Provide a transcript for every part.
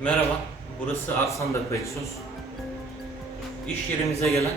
Merhaba, burası Arslan Depo Exos. İş yerimize gelen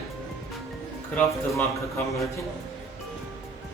Crafter marka kamyonetin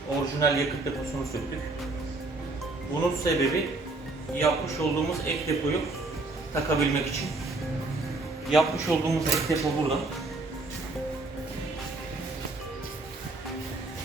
orijinal yakıt deposunu söktük. Bunun sebebi yapmış olduğumuz ek depoyu takabilmek için. Yapmış olduğumuz ek depo burada.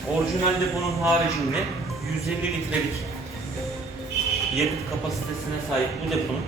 Orijinal deponun haricinde 150 litrelik yakıt kapasitesine sahip bu deponun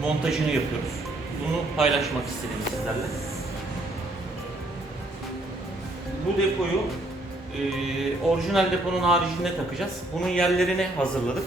montajını yapıyoruz. Bunu paylaşmak istedim sizlerle. Bu depoyu e, orijinal deponun haricinde takacağız. Bunun yerlerini hazırladık.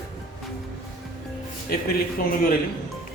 Hep birlikte onu görelim.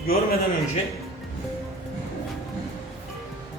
Görmeden önce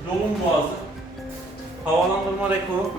dolum boğazı havalandırma rekoru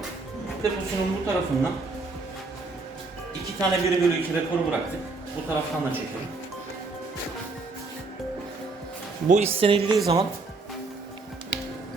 deposunun bu tarafından iki tane 1 bölü 2 rekoru bıraktık. Bu taraftan da çekelim. Bu istenildiği zaman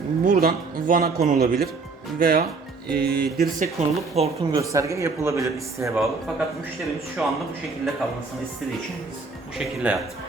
buradan vana konulabilir veya e, dirsek konulup hortum gösterge yapılabilir isteğe bağlı. Fakat müşterimiz şu anda bu şekilde kalmasını istediği için biz bu şekilde yaptık.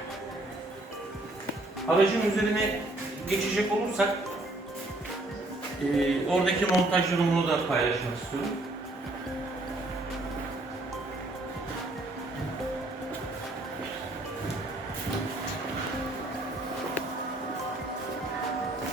Aracın üzerine geçecek olursak e, oradaki montaj durumunu da paylaşmak istiyorum.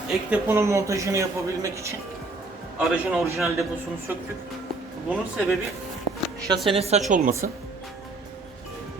Ek deponun montajını yapabilmek için aracın orijinal deposunu söktük. Bunun sebebi şasenin saç olması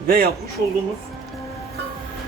ve yapmış olduğumuz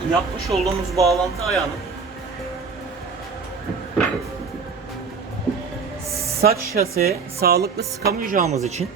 yapmış olduğumuz bağlantı ayağının saç şaseye sağlıklı sıkamayacağımız için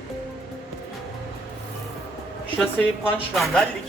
şaseyi punchla deldik.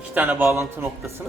İki tane bağlantı noktasını.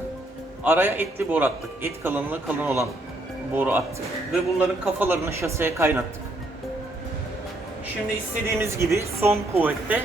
Araya etli boru attık. Et kalınlığı kalın olan boru attık. Ve bunların kafalarını şaseye kaynattık. Şimdi istediğimiz gibi son kuvvette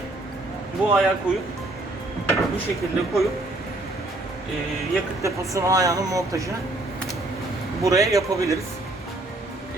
bu ayağı koyup bu şekilde koyup e, yakıt deposunun ayağının montajını buraya yapabiliriz.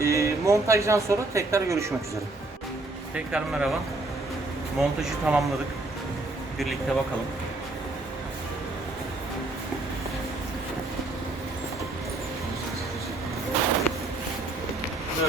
E, montajdan sonra tekrar görüşmek üzere. Tekrar merhaba. Montajı tamamladık. Birlikte bakalım.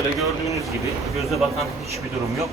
Böyle gördüğünüz gibi göze batan hiçbir durum yok.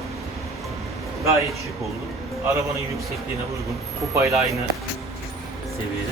Gayet şık oldu. Arabanın yüksekliğine uygun. Kupayla aynı seviyede.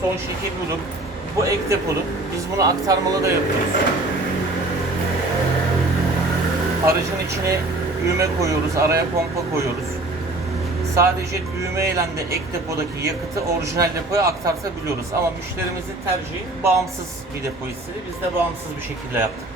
Son şekil budur. Bu ek depodur. Biz bunu aktarmalı da yapıyoruz. Aracın içine düğme koyuyoruz, araya pompa koyuyoruz. Sadece düğmeyle de ek depodaki yakıtı orijinal depoya aktartabiliyoruz. Ama müşterimizin tercihi bağımsız bir depo istedi. Biz de bağımsız bir şekilde yaptık.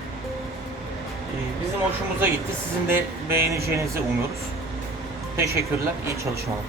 Ee, Bizim hoşumuza gitti. Sizin de beğeneceğinizi umuyoruz. Teşekkürler, iyi çalışmalar.